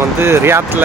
நம்ம வந்து ரியாத்தில்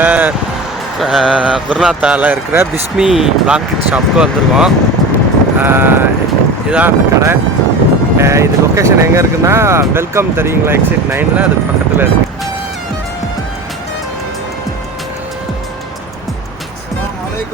குருநாத்தாவில் இருக்கிற பிஸ்மி பிளாங்கெட் ஷாப்புக்கு வந்திருக்கோம். இதான் அந்த கடை. இது லொக்கேஷன் எங்கே இருக்குன்னா வெல்கம் தெரியுங்களா எக்ஸிட் நைனில் அதுக்கு பக்கத்தில் இருக்குது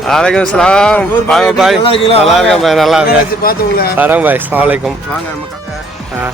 வலைக்கம் சலாம். பாய் பாய். நல்லா இருக்கேன் பாய். நல்லா இருக்கேன். வரேன் பாய். அஸ்லாம் வலைக்கம். வாங்க நம்ம கடை.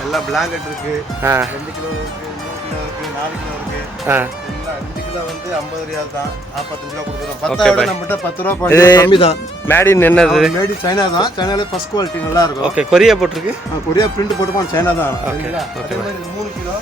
எல்லாம் பிளாங்கெட் இருக்கு. ஆ. ரெண்டு கிலோ இருக்கு மூணு கிலோ இருக்கு நாலு கிலோ இருக்கு. ஆ. எல்லாம் ரெண்டு கிலோ வந்து ஐம்பது ரியால் தான் நாற்பத்தஞ்சு ரூபா கொடுக்குறோம் bye. நம்மகிட்ட பத்து ரூபா பண்ணி கம்மி தான். மேடின் என்னது? மேட் சைனா தான். சைனால ஃபர்ஸ்ட் குவாலிட்டி நல்லா இருக்கும். ஓகே கொரியா போட்டிருக்கு? கொரியா பிரிண்ட் போட்டுப்பான் சைனா தான். அதே மாதிரி மூணு கிலோ.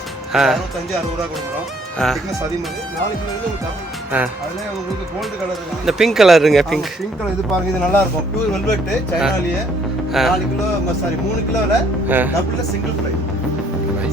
அறுபத்தஞ்சு அறுபது ரூபா கொடுக்குறோம். திக்னஸ் அதிகமாக நாலு கிலோ அதுலயே உங்களுக்கு கோல்டு கலர் இருக்கு இந்த பிங்க் கலருங்க பிங்க் பிங்க் கலர் இது பாருங்க இது நல்லா இருக்கும். பியூர் வெல்வெட் சைனாலேயே நாலு கிலோ சாரி மூணு கிலோல ஆ. டபுள்ல சிங்கிள்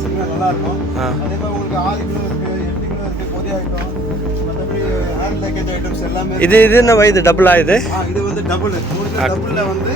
சிங்கிள் நல்லா இருக்கும். அதே மாதிரி உங்களுக்கு ஆறு கிலோ இருக்கு. ஐட்டம் மற்றபடி ஹேண்ட் லக்கேஜ் ஐட்டம்ஸ் எல்லாமே இது? இது என்ன இது டபுளா இது இது வந்து டபுள் டபுள்ல வந்து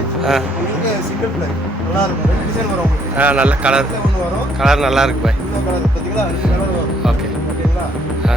உங்களுக்கு சிங்கிள் ஃப்ரை நல்லா இருக்கும். டிசைன் வரும் உங்களுக்கு. ஆ நல்ல கலர் ஒன்று வரும். கலர் நல்லா இருக்கு பாய். இந்த கலர் பார்த்தீங்களா கலர் வரும். ஓகே ஓகேங்களா? ஆ.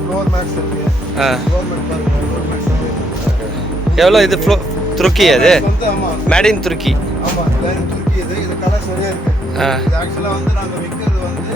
ஃப்ளோர் மேட்ஸ் இருக்கு. ஆ. ஃப்ளோர் மேட் பாருங்க ஃப்ளோர் மேட்ஸ் எவ்வளோ இது ஃப்ளோ துருக்கி அது? ஆமா. மேடின் துருக்கி ஆமா எல்லாரும் துருக்கி இது. இது கலர்ஸ் நிறைய இருக்கு. ஆ. இது ஆக்சுவலா வந்து நாங்க விற்கிறது வந்து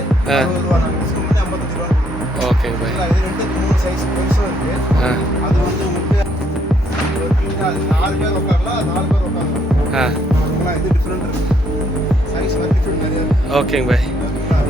ஓகேங்க பாய்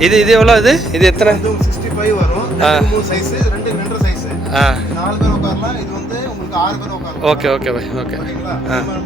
இது இது எவ்வளோ இது இது எத்தனை? சிக்ஸ்டி ஃபைவ் வரும். மூணு சைஸ் ரெண்டு ரெண்டரை சைஸ் ஆ. நாலு பேர் உட்காரலாம். இது வந்து உங்களுக்கு ஆறு பேர் உட்காரலாம். Okay okay bye okay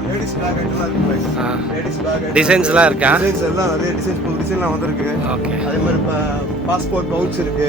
ladies bag ஐட்டம்லாம் இருக்கு ஆ. லேடிஸ் பேக் டிசைன்ஸ்லாம் இருக்கா? டிசைன்ஸ் எல்லாம் நிறைய டிசைன்ஸ் டிசைன்லாம் வந்திருக்கு. ஓகே அதே மாதிரி இப்போ பாஸ்போர்ட் பவுச் இருக்கு.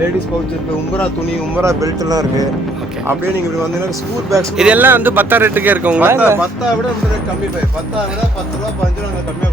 லேடிஸ் பவுச் இருக்கு. உம்பரா துணி உம்பரா பெல்ட் எல்லாம் இருக்கு. ஓகே அப்படியே நீங்க இப்படி வந்தீங்கன்னா ஸ்கூல் பேக்ஸ் இது எல்லாம் வந்து பத்தா ரேட்டுக்கே இருக்குங்களா பத்தா விட கம்மி பை. பத்தா விட பத்து ரூபா பதினஞ்சு ரூபா கொடுப்போம்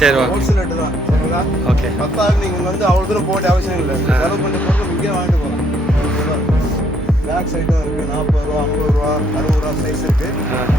சரி ஓகே ஹோல்சேல் ரேட்டு தான் சரிங்களா? ஓகே பத்தாவது நீங்கள் வந்து அவ்வளோ தூரம் போக வேண்டிய அவசியம் இல்லை. செலவு பண்ணி பொருள் இங்கே வாங்கிட்டு போகலாம். பேக்ஸ் ஐட்டம் இருக்கு. நாற்பது ரூபா ஐம்பது ரூபா அறுபது ரூபா சைஸ் இருக்கு.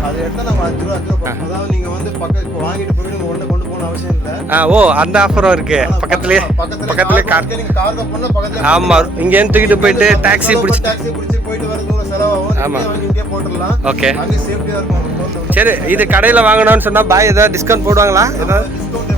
அது எடுத்தால் நம்ம அஞ்சு ரூபா அஞ்சு ரூபா அதாவது நீங்கள் வந்து பக்கம் இப்போ வாங்கிட்டு போய் நீங்கள் ஒன்று கொண்டு போகணும் அவசியம் இல்லை. ஆ ஓ அந்த ஆஃபரும் இருக்கு. பக்கத்துலேயே பக்கத்துலேயே கார் நீங்க கார்ல போனா பக்கத்துல ஆமாம் இங்கேருந்து தூக்கிட்டு போயிட்டு டாக்ஸி பிடிச்சி டாக்ஸி பிடிச்சி போயிட்டு வரதுக்குள்ள செலவாகும். ஆமா. ஆமா இங்கே போட்டுடலாம். ஓகே அங்கே சேஃப்டியா இருக்கும். சரி இது கடையில் வாங்கணும்னு சொன்னால் பாய் ஏதாவது டிஸ்கவுண்ட் போடுவாங்களா? ஏதாவது டிஸ்கவுண்ட்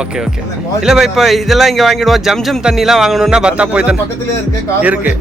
ஓகே ஓகே. இல்லை பாய் இப்போ இதெல்லாம் இங்கே வாங்கிடுவோம். ஜம்ஜம் தண்ணிலாம் வாங்கணும்னா பத்தா போய் பக்கத்துலயே இருக்கு இருக்கு.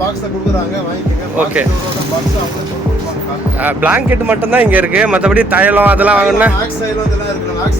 கொடுப்பாங்க. பிளாங்கெட் மட்டும்தான் இங்கே இருக்குது மற்றபடி தைலம் அதெல்லாம் வாங்கணும்னா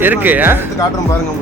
இருக்கு. இருக்கு.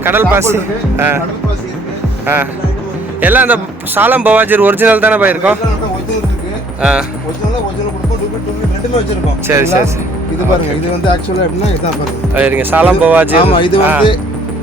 கடல் பாசி. இருக்கு, ஆ. இருக்கு. ஆ. இருக்கு. எல்லாம் அந்த சாலம் பவாஜர் ஒரிஜினல் தானே பாய் இருக்கும்? எல்லாம் நம்ம ஒரிஜினல் இருக்கு. ஆ. ஒரிஜினலா ஒரிஜினல் கொடுப்போம். டூப்ளிகேட் டூப்ளிகேட் ரெண்டுமே வச்சிருக்கோம். சரி, சரி, சரி. இது பாருங்க இது வந்து ஆக்சுவலா எப்படின்னா இதான் பாருங்க. சாலம் பவாஜர். ஆமா இது வந்து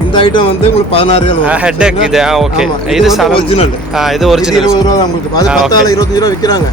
இந்த ஐட்டம் வந்து உங்களுக்கு பதினாறு வரும். ஹெட்டேக் இது. ஆ ஓகே இது ஒரிஜினல் ஆ இது ஒரிஜினல் இருபது ரூபா உங்களுக்கு. அது பத்தாயிரம் இருபத்தஞ்சு ரூபா விற்கிறாங்க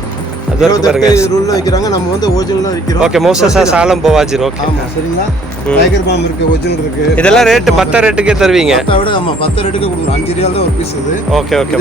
இதெல்லாம் ரேட்டுக்கே தருவீங்க. பத்தா ரேட்டுக்கு இது. ஓகே ஓகே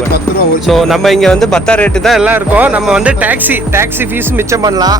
ஸோ நம்ம இங்கே வந்து பத்தா ரேட்டு தான் எல்லாம் இருக்கும். நம்ம வந்து டாக்ஸி டாக்ஸி ஃபீஸ் மிச்சம் பண்ணலாம்.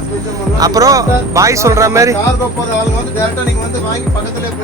அப்புறம் பாய் சொல்கிற மாதிரி. கார்கோ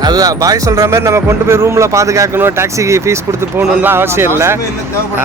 அதுதான் பாய் சொல்கிற மாதிரி நம்ம கொண்டு போய் ரூமில் பாதுகாக்கணும் டாக்ஸிக்கு ஃபீஸ் கொடுத்து போகணும்லாம் அவசியம் இல்லை.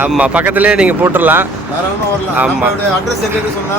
ஆமாம் பக்கத்துலேயே நீங்கள் போட்டுடலாம். தாராளமா வரலாம் அட்ரஸ் எங்கன்னு சொன்னா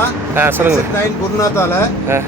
சொல்லுங்கள் நைன் குருநாத்தால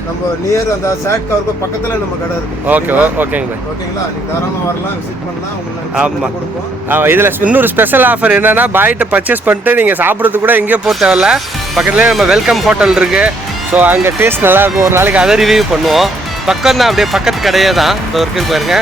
நம்ம நியர் அந்த சேட் கவருக்கு பக்கத்துல நம்ம கடை இருக்கு ஓகே ஓகேங்க பாய் ஓகேங்களா நீங்க தாராளமா வரலாம் விசிட் பண்ணலாம் உங்களுக்கு ஆமா. கொடுப்போம் ஆமாம் இதில் இன்னொரு ஸ்பெஷல் ஆஃபர் என்னன்னா பாய்கிட்ட பர்ச்சேஸ் பண்ணிட்டு நீங்கள் சாப்பிட்றது கூட எங்கேயோ போக தேவையில்ல. பக்கத்துலேயே நம்ம வெல்கம் ஹோட்டல் இருக்குது ஸோ அங்கே டேஸ்ட் நல்லா இருக்கும் ஒரு நாளைக்கு அதை ரிவ்யூ பண்ணுவோம். பக்கம் தான் அப்படியே பக்கத்து கடையே தான் இந்த இருக்கு பாருங்க.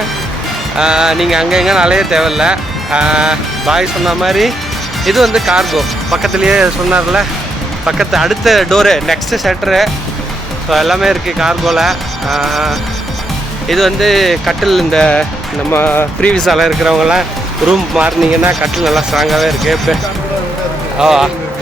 நீங்கள் அங்கே எங்கே அலைய தேவையில்ல. பாய் சொன்ன மாதிரி இது வந்து கார்கோ பக்கத்துலேயே சொன்னார்ல பக்கத்து அடுத்த டோரு நெக்ஸ்ட்டு ஷட்டரு ஸோ எல்லாமே இருக்குது கார்கோவில் இது வந்து கட்டில் இந்த நம்ம ஃப்ரீ விசாவில் இருக்கிறவங்கலாம் ரூம் மாறினீங்கன்னா கட்டில் நல்லா ஸ்ட்ராங்காகவே இருக்குது இப்போ ஓ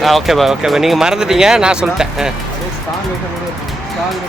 ஆ ஓகே பா ஓகே நீங்கள் மறந்துட்டீங்க நான் சொல்லிட்டேன்.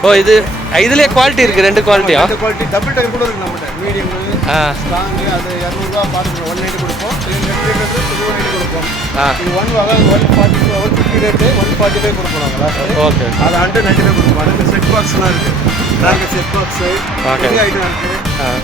ஓ இது இதுலேயே குவாலிட்டி இருக்குது ரெண்டு குவாலிட்டியும் இந்த குவாலிட்டி டபுள் டயர் கூட இருக்கு நம்மகிட்ட. மீடியம் ஆ. ஸ்ட்ராங் அது இரநூறுவா பார்த்து ஒன் நைன்ட்டி கொடுப்போம். கொடுப்போம். ஆ. இது ஒன் வகை one forty one fifty rate one forty five கொடுப்போம் ஓகே அது ஹண்ட்ரட் ஃபைவ் கொடுப்போம். அதுக்கு செட் பாக்ஸ்லாம் இருக்குது நாங்கள் செட் பாக்ஸு. ஐட்டம் இருக்குது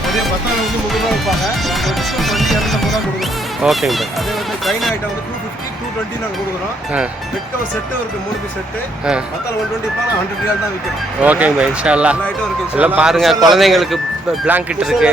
அதே பத்தாயிரம் வந்து முந்நூறுவா வைப்பாங்க நாங்கள் டிஸ்கவுண்ட் பண்ணி இரநூத்தம்பது ரூபா கொடுக்குறோம் ஓகேங்க அதே வந்து சைனா ஐட்டம் வந்து டூ ஃபிஃப்டி டூ டுவெண்ட்டி நாங்கள் கொடுக்குறோம். ஆ. பெட் கவர் செட்டும் இருக்குது மூணு பீஸ் செட்டு ஆ. மத்தால ஒன் டுவெண்ட்டி போனால் ஹண்ட்ரட் ரியால் தான் விற்கிறோம். ஓகேங்க இன்ஷால்லா எல்லாம் பாருங்க குழந்தைங்களுக்கு பிளாங்கெட் இருக்கு.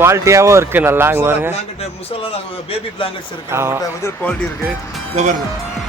குவாலிட்டியாகவும் இருக்கு நல்லா இங்க பாருங்க. முசல்லா பேபி பிளாங்கெட்ஸ் இருக்கு. வந்து குவாலிட்டி இருக்கு. இதோ பாருங்க.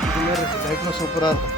இது மாதிரி இருக்கு. லைட்லாம் சூப்பராக இருக்கும்.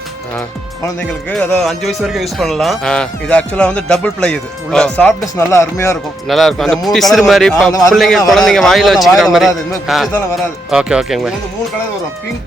குழந்தைங்களுக்கு அதாவது அஞ்சு வயசு வரைக்கும் யூஸ் பண்ணலாம். இது ஆக்சுவலாக வந்து டபுள் ப்ளை இது. உள்ள சாஃப்ட்னஸ் நல்லா அருமையா இருக்கும். நல்லா இருக்கும். அந்த colour மாதிரி பிள்ளைங்க குழந்தைங்க. வாயில வச்சுக்கிற மாதிரி. வராது. வராது. ஓகே ஓகேங்க மூணு கலர் வரும். Pink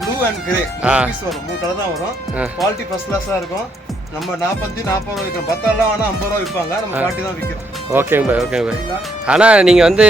blue and grey piece வரும். மூணு கலர் தான் வரும். குவாலிட்டி ஃபர்ஸ்ட் கிளாஸாக இருக்கும். நம்ம நாற்பத்தி நாற்பது ரூபா விற்கிறோம் பத்தாயிரம் வேணா ஐம்பது ரூபா விற்பாங்க. நம்ம குவாலிட்டி தான் விற்கிறோம் ஓகேங்க பாய் ஓகேங்க பாய் ஆனால் நீங்கள் வந்து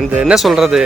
அந்த என்ன சொல்கிறது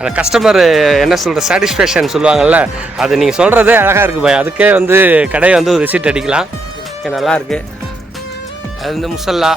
அந்த கஸ்டமர் என்ன சொல்கிற சாட்டிஸ்ஃபேக்ஷன் சொல்லுவாங்கல்ல அது நீங்கள் சொல்கிறதே அழகாக இருக்குது பாய். அதுக்கே வந்து கடையை வந்து ஒரு ரிசீட் அடிக்கலாம். ஓகே நல்லா இருக்கு. அது வந்து முசல்லா.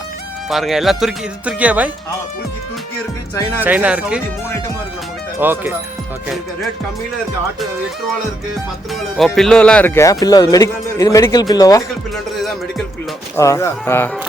பாருங்கள் எல்லாம் துருக்கி இது துருக்கியா பாய்? துருக்கி துருக்கி இருக்கு சைனா சைனா மூணு ஐட்டமா இருக்கு நம்ம ஓகே ஓகே ரேட் கம்மியில இருக்கு. ஆட்டு எட்டு ரூபால இருக்கு பத்து ரூபால ஓ இருக்கு? பில்லோலாம் இருக்கு பில்லோ மெடிக் இது மெடிக்கல் பில்லோவா மெடிக்கல் பில்லோன்றது இதான் மெடிக்கல் பில்லோ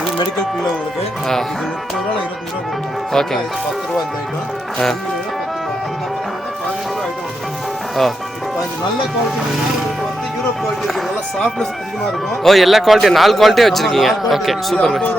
இது மெடிக்கல் பில்லோ உங்களுக்கு. இது முப்பது ரூபா ரூபா ஓகே இது பத்து ரூபா இந்த ஐட்டம் இது ஓ இது பதினஞ்சு நல்ல குவாலிட்டி உங்களுக்கு வந்து யூரோப் குவாலிட்டி இருக்கு. நல்லா சாஃப்ட்னஸ் அதிகமா இருக்கும். ஓ எல்லா குவாலிட்டியும் நாலு குவாலிட்டியும் வச்சுருக்கீங்க. ஓகே சூப்பர் இது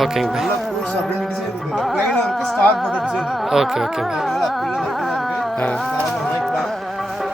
ஓகேங்க நல்லா ஃப்ரூட்ஸ் அப்படின்னு டிசைன் இருக்கு பிளைனா இருக்கு ஸ்டார் போட்ட டிசைன் இருக்கு ஓகே ஓகே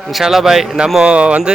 இன்ஷால்லா பாய் நம்ம வந்து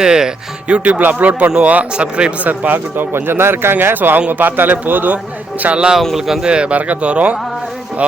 யூடியூப்பில் அப்லோட் பண்ணுவோம் சப்ஸ்கிரைபர்ஸ் பார்க்கட்டும். கொஞ்சம் தான் இருக்காங்க ஸோ அவங்க பார்த்தாலே போதும். இன்ஷால்லா உங்களுக்கு வந்து பறக்கத்து வரும்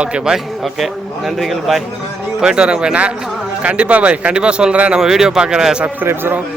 ஓகே பாய் ஓகே நன்றிகள் பாய் போயிட்டு வரேங்க பாய். நான் கண்டிப்பாக பாய் கண்டிப்பாக சொல்கிறேன் நம்ம வீடியோ பார்க்குற சப்ஸ்கிரைபர்ஸரும்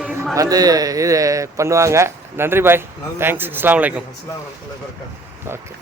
வந்து இது பண்ணுவாங்க. நன்றி பாய். தேங்க்ஸ் வரஹ்மத்துல்லாஹி வபரகாத்துஹு ஓகே